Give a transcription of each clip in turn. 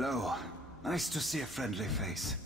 Hello. Nice to see a friendly face.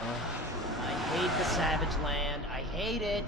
I hate the Savage Land. I hate it.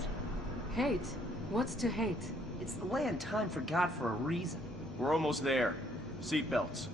Hate? What's to hate? It's the land time forgot for a reason. We're almost there. Seatbelts.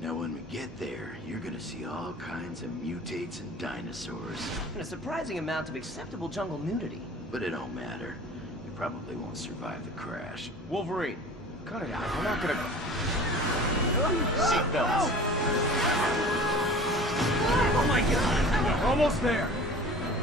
Now when we get there, you're gonna see all kinds of mutates and dinosaurs. And a surprising amount of acceptable jungle nudity. But it don't matter. You probably won't survive the crash. Wolverine, cut it out. We're not gonna... Seatbelts. Oh my god! We're almost there.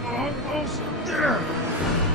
Almost there.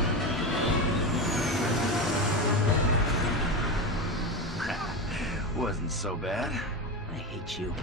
Wasn't so bad. I hate you.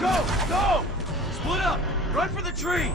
Go! Go! Split up! Run for the trees!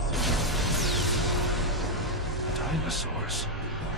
Dinosaurs.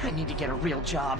I need to get a real job.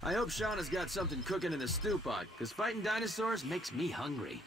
I hope Shanna's got something cooking in the stew pot, because fighting dinosaurs makes me hungry.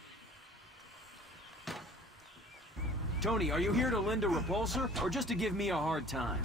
Tony, are you here to lend a repulsor, or just to give me a hard time?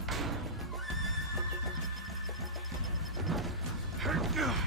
Never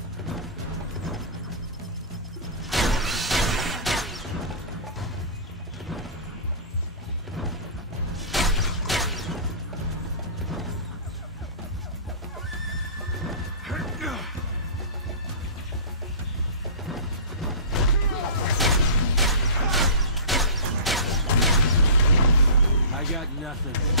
nothing.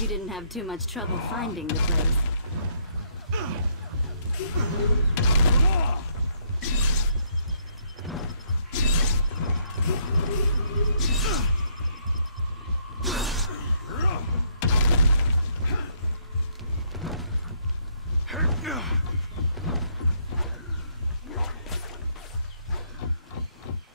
You didn't have too much trouble finding the place.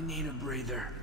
I need a breather.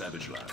Savage Land?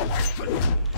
I'm